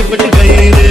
लिपट गई रे।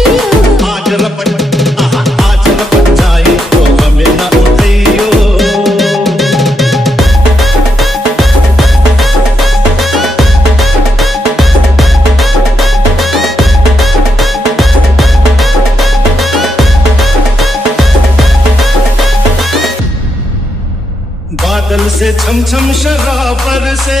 से छम छम शराबर से।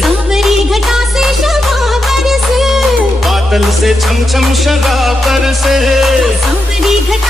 सावरी घटा से शराबर से। बादल से छम छम शराबर से। सावरी घटा